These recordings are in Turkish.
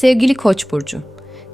Sevgili Koç burcu,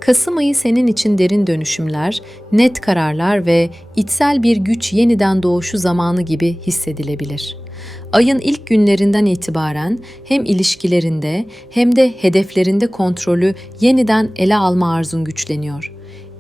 Kasım ayı senin için derin dönüşümler, net kararlar ve içsel bir güç yeniden doğuşu zamanı gibi hissedilebilir. Ayın ilk günlerinden itibaren hem ilişkilerinde hem de hedeflerinde kontrolü yeniden ele alma arzun güçleniyor.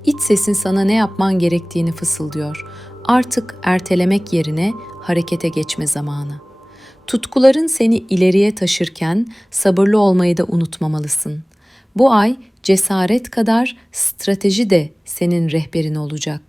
İç sesin sana ne yapman gerektiğini fısıldıyor. Artık ertelemek yerine harekete geçme zamanı. Tutkuların seni ileriye taşırken sabırlı olmayı da unutmamalısın. Bu ay cesaret kadar strateji de senin rehberin olacak.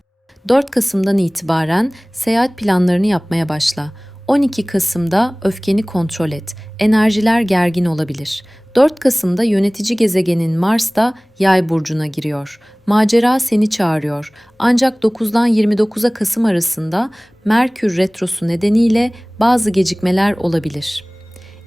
4 Kasım'dan itibaren seyahat planlarını yapmaya başla. 12 Kasım'da öfkeni kontrol et. Enerjiler gergin olabilir. 4 Kasım'da yönetici gezegenin Mars da Yay burcuna giriyor. Macera seni çağırıyor. Ancak 9'dan 29'a Kasım arasında Merkür retrosu nedeniyle bazı gecikmeler olabilir.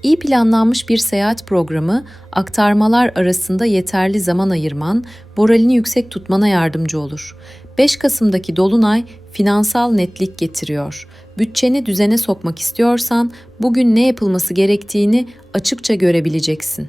İyi planlanmış bir seyahat programı, aktarmalar arasında yeterli zaman ayırman, moralini yüksek tutmana yardımcı olur. 5 Kasım'daki dolunay finansal netlik getiriyor. Bütçeni düzene sokmak istiyorsan bugün ne yapılması gerektiğini açıkça görebileceksin.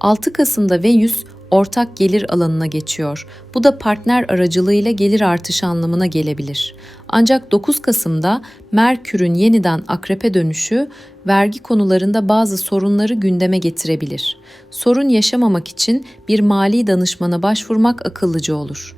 6 Kasım'da Venüs ortak gelir alanına geçiyor. Bu da partner aracılığıyla gelir artışı anlamına gelebilir. Ancak 9 Kasım'da Merkür'ün yeniden akrepe dönüşü vergi konularında bazı sorunları gündeme getirebilir. Sorun yaşamamak için bir mali danışmana başvurmak akıllıca olur.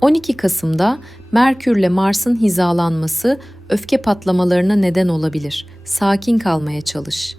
12 Kasım'da Merkür ile Mars'ın hizalanması öfke patlamalarına neden olabilir. Sakin kalmaya çalış.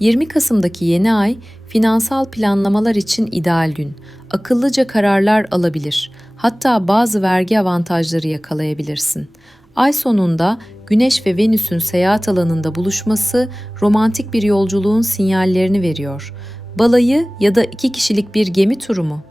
20 Kasım'daki yeni ay finansal planlamalar için ideal gün. Akıllıca kararlar alabilir. Hatta bazı vergi avantajları yakalayabilirsin. Ay sonunda Güneş ve Venüs'ün seyahat alanında buluşması romantik bir yolculuğun sinyallerini veriyor. Balayı ya da iki kişilik bir gemi turu mu?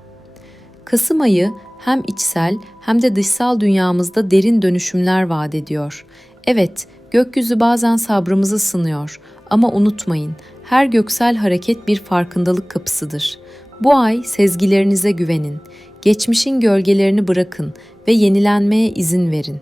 Kasım ayı hem içsel hem de dışsal dünyamızda derin dönüşümler vaat ediyor. Evet, gökyüzü bazen sabrımızı sınıyor ama unutmayın, her göksel hareket bir farkındalık kapısıdır. Bu ay sezgilerinize güvenin, geçmişin gölgelerini bırakın ve yenilenmeye izin verin.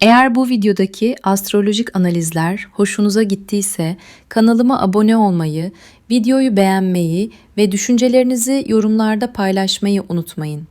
Eğer bu videodaki astrolojik analizler hoşunuza gittiyse kanalıma abone olmayı, videoyu beğenmeyi ve düşüncelerinizi yorumlarda paylaşmayı unutmayın.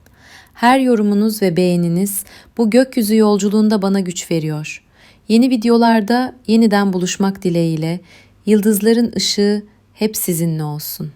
Her yorumunuz ve beğeniniz bu gökyüzü yolculuğunda bana güç veriyor. Yeni videolarda yeniden buluşmak dileğiyle yıldızların ışığı hep sizinle olsun.